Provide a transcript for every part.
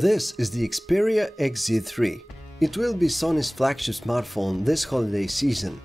This is the Xperia XZ3. It will be Sony's flagship smartphone this holiday season.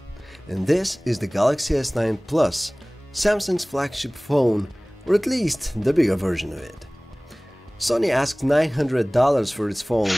And this is the Galaxy S9 Plus, Samsung's flagship phone, or at least the bigger version of it. Sony asked $900 for its phone,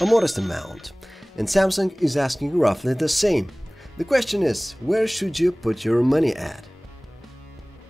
a modest amount, and Samsung is asking roughly the same. The question is, where should you put your money at?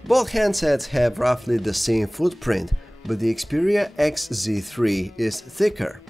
Both handsets have roughly the same footprint, but the Xperia XZ3 is thicker.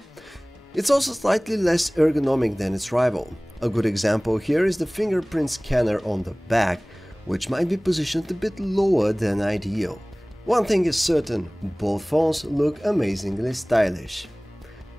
It's also slightly less ergonomic than its rival. A good example here is the fingerprint scanner on the back, which might be positioned a bit lower than ideal. One thing is certain, both phones look amazingly stylish.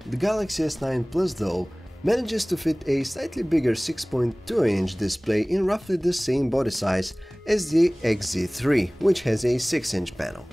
The Galaxy S9 Plus though manages to fit a slightly bigger 6.2-inch display in roughly the same body size as the XZ3, which has a 6-inch panel.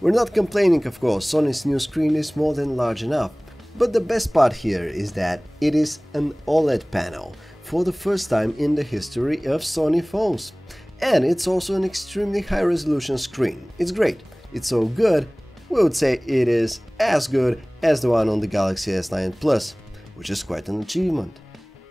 We're not complaining of course, Sony's new screen is more than large enough, but the best part here is that it is an OLED panel for the first time in the history of Sony phones. And it's also an extremely high resolution screen. It's great. It's so good, we would say it is as good as the one on the Galaxy S9 Plus, which is quite an achievement.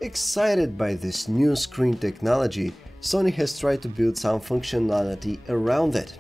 Excited by this new screen technology, Sony has tried to build some functionality around it.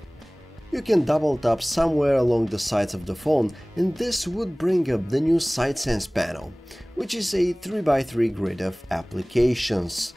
You can double tap somewhere along the sides of the phone and this would bring up the new SideSense panel, which is a 3x3 grid of applications.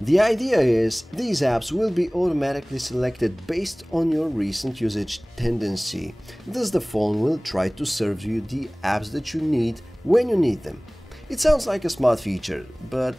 The idea is these apps will be automatically selected based on your recent usage tendency, thus the phone will try to serve you the apps that you need when you need them. It sounds like a smart feature, but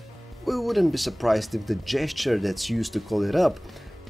we wouldn't be surprised if the gesture that's used to call it up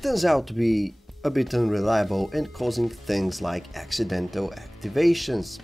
turns out to be a bit unreliable and causing things like accidental activations.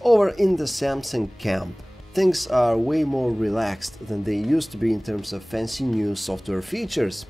Over in the Samsung camp, things are way more relaxed than they used to be in terms of fancy new software features.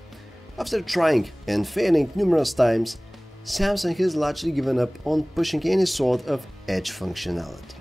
After trying and failing numerous times, Samsung has largely given up on pushing any sort of edge functionality.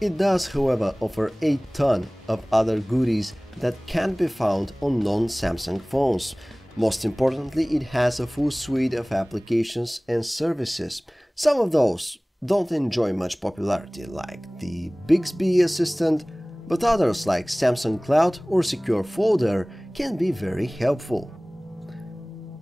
It does, however, offer a ton of other goodies that can't be found on non-Samsung phones, most importantly, it has a full suite of applications and services. Some of those don't enjoy much popularity, like the Bixby Assistant, but others like Samsung Cloud or Secure Folder can be very helpful.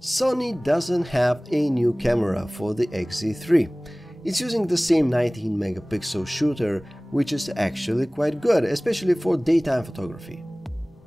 Sony doesn't have a new camera for the XZ3. It's using the same 19 megapixel shooter, which is actually quite good, especially for daytime photography.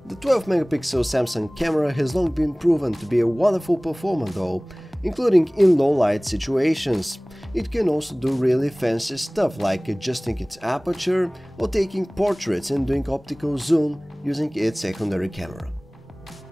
The 12 megapixel Samsung camera has long been proven to be a wonderful performer though, including in low light situations. It can also do really fancy stuff like adjusting its aperture or taking portraits and doing optical zoom using its secondary camera.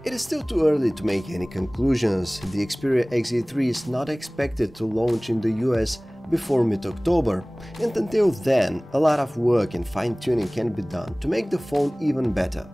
It is still too early to make any conclusions. The Xperia XZ3 is not expected to launch in the US before mid-October, and until then, a lot of work and fine-tuning can be done to make the phone even better.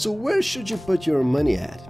So where should you put your money at?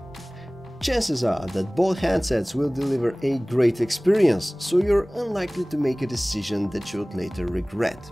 Chances are that both handsets will deliver a great experience, so you're unlikely to make a decision that you'd later regret.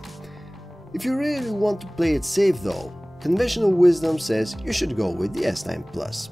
If you really want to play it safe though, conventional wisdom says you should go with the S9 Plus.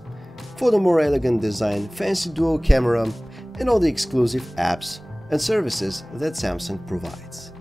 For the more elegant design, fancy dual camera, and all the exclusive apps and services that Samsung provides.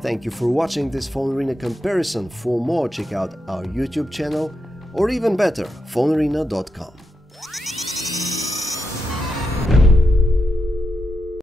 Thank you for watching this phone arena comparison. For more, check out our YouTube channel or even better, phonearena.com.